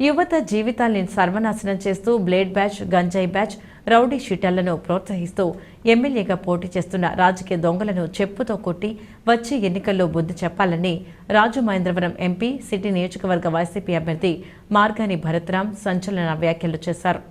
యువత జీవితాల్ని సర్వనాశనం చేస్తూ బ్లేడ్ బ్యాచ్ గంజాయి బ్యాచ్ రౌడీ షీటర్లను ప్రోత్సహిస్తూ ఎమ్మెల్యేగా పోటీ చేస్తున్న రాజకీయ దొంగలను చెప్పుతో కొట్టి వచ్చే ఎన్నికల్లో బుద్ధి చెప్పాలని రాజు మహేంద్రవరం ఎంపీ సిటీ నియోజకవర్గ వైసీపీ అభ్యర్థి మార్గాని భరత్రాం సంచలన వ్యాఖ్యలు చేశారు.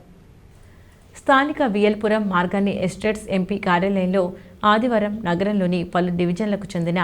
స్థానిక వియల్పురం మార్గాన్ని ఎస్టేట్స్ ఎంపీ కార్యాలయంలో ఆదివారం నగరంలోని పలు డివిజన్లకు చెందిన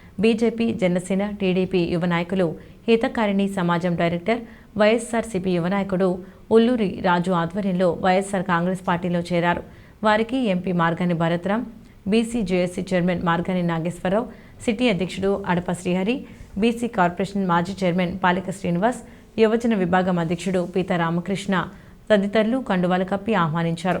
బీజేపీ జనసేన టీడీపీ యువ నాయకులు హితకారిణి సమాజం డైరెక్టర్ వైఎస్ఆర్సీపీ యువనాయకుడు ఉల్లూరి రాజు ఆధ్వర్యంలో వైఎస్ఆర్ కాంగ్రెస్ పార్టీలో చేరారు. వారికి MP Margani Bharatram BC JAC chairman Margani Nageswara Rao city అధ్యక్షుడు అడప శ్రీహరి బీసీ కార్పొరేషన్ మాజీ చైర్మన్ పాలిక శ్రీనివాస్ యువజన విభాగం అధ్యక్షుడు పీత రామకృష్ణ తదితరులు కండువాలు కప్పి ఆహ్వానించారు.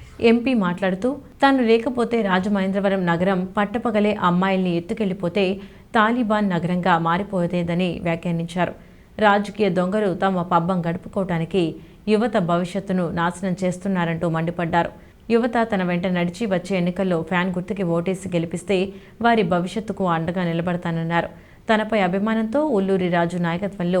ఎంపీ మాట్లాడుతూ తాను లేకపోతే రాజమహేంద్రవరం నగరం పట్టపగలే అమ్మాయిల్ని ఎత్తుకెళ్ళిపోతే తాలిబాన్ నగరంగా మారిపోయేదని వ్యాఖ్యానించారు. రాజకీయ దొంగలు తమ పబ్బం గడుపుకోవటానికి యువత భవిష్యత్తును నాశనం చేస్తున్నారంటూ మండిపడ్డారు. యువత తన వెంట నడిచి వచ్చే ఎన్నికల్లో ఫ్యాన్ గుర్తుకి ఓటేసి గెలిపిస్తే వారి భవిష్యత్తుకు అండగా నిలబడతానన్నారు. తనపై అభిమానంతో ఉల్లూరి రాజు నాయకత్వంలో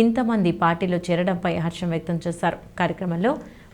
ఇంతమంది పార్టీలో చేరడంపై హర్షం వ్యక్తం చేశారు. కార్యక్రమంలో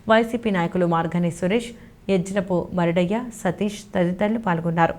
వైసీపీ నాయకులు మార్గని సురేష్ యజ్ఞపు మరుడయ్య సతీష్ తదితరులు పాల్గొన్నారు.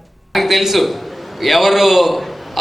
తెలుసు ఎవరు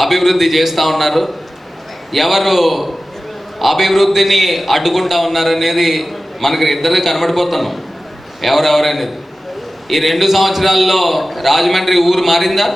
అభివృద్ధి చేస్తూ ఉన్నారు ఎవరు అభివృద్ధిని అడ్డుకుంటా ఉన్నారనేది మనకి ఇద్దరు కనబడిపోతున్నాం. ఎవరెవరనేది? ఈ రెండు సంవత్సరాల్లో రాజమండ్రి ఊరు మారిందా?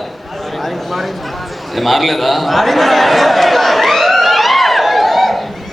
మారలేదా?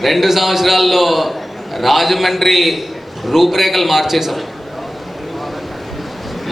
రెండు సంవత్సరాల్లో రాజమండ్రి రూపురేఖలు మార్చేశాం.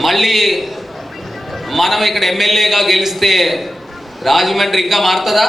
మళ్ళీ మనం ఇక్కడ ఎమ్మెల్యేగా గెలిస్తే రాజమండ్రి ఇంకా మారుతుందా?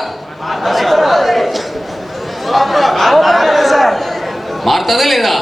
మారుతుందా లేదా?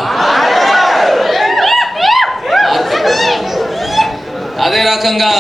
అదే రకంగా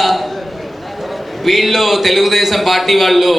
వీళ్ళు తెలుగుదేశం పార్టీ వాళ్ళు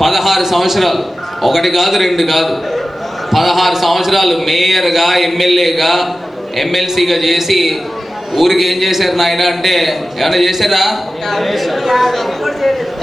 పదహారు సంవత్సరాలు. ఒకటి కాదు రెండు కాదు. పదహారు సంవత్సరాలు మేయర్గా ఎమ్మెల్యేగా ఎమ్మెల్సీగా చేసి ఊరికి ఏం చేశారు నాయన అంటే ఏమైనా చేశారా?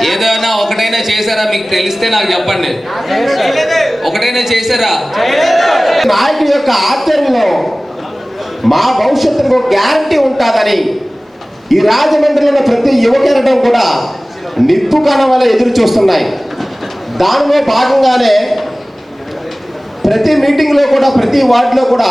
ఏదైనా ఒకటైనా చేశారా? మీకు తెలిస్తే నాకు చెప్పండి. ఒకటైనా చేశారా? నాయకుడి యొక్క ఆచరణలో మా భవిష్యత్తుకు గ్యారంటీ ఉంటుందని ఈ రాజమండ్రిలో ఉన్న ప్రతి యువకెరడం కూడా నిప్పు కణం వల్ల ఎదురు చూస్తున్నాయి. దానిలో భాగంగానే ప్రతి మీటింగ్లో కూడా ప్రతి వార్డులో కూడా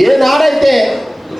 ఏనాడైతే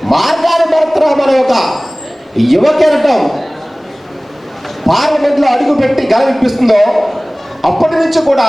మార్గాన్ని భరతరాం అనే ఒక యువకెరటం పార్లమెంట్లో అడుగుపెట్టి గలవిప్పిస్తుందో అప్పటి నుంచి కూడా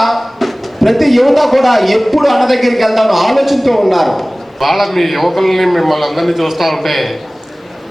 ప్రతి యువత కూడా ఎప్పుడు అన్న దగ్గరికి వెళ్దామని ఆలోచనతో ఉన్నారు. వాళ్ళ మీ యువకుల్ని మిమ్మల్ని అందరినీ చూస్తూ ఉంటే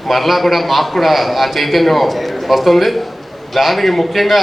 మరలా కూడా మాకు కూడా ఆ చైతన్యం వస్తుంది. దానికి ముఖ్యంగా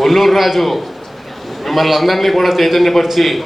ఒల్లూరు రాజు మిమ్మల్ని అందరినీ కూడా చైతన్యపరిచి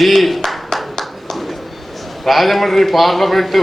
ఈ రాజమండ్రి పార్లమెంటు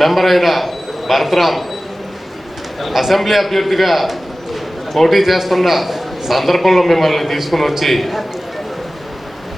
మెంబర్ అయిన భరతరాం అసెంబ్లీ అభ్యర్థిగా పోటీ చేస్తున్న సందర్భంలో మిమ్మల్ని తీసుకుని వచ్చి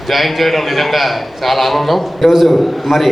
జాయిన్ చేయడం నిజంగా చాలా ఆనందం. ఈరోజు మరి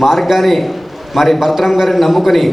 మార్గాన్ని మరి భర్తరామ్ గారిని నమ్ముకుని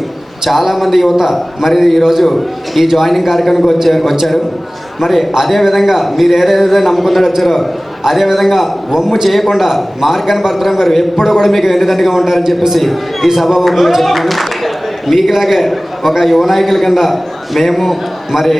చాలామంది యువత మరి ఈరోజు ఈ జాయినింగ్ కార్యక్రమానికి వచ్చే వచ్చారు. మరి అదే విధంగా మీరు ఏదైతే నమ్ముకుని వచ్చారో అదేవిధంగా వమ్ము చేయకుండా మార్గాన్ని భర్తరామ్ గారు ఎప్పుడు కూడా మీకు వెన్నుదండిగా ఉంటారని చెప్పేసి ఈ సభాముఖంగా చెప్తున్నాను. మీకులాగే ఒక యువ నాయకుల కింద మేము మరి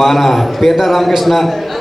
మన పీత రామకృష్ణ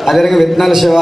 అదేవిధంగా విత్తనాల శివ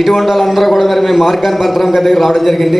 ఇటువంటి వాళ్ళందరూ కూడా మరి మేము మార్కాన్ భర్తరామ్ గారి దగ్గర రావడం జరిగింది.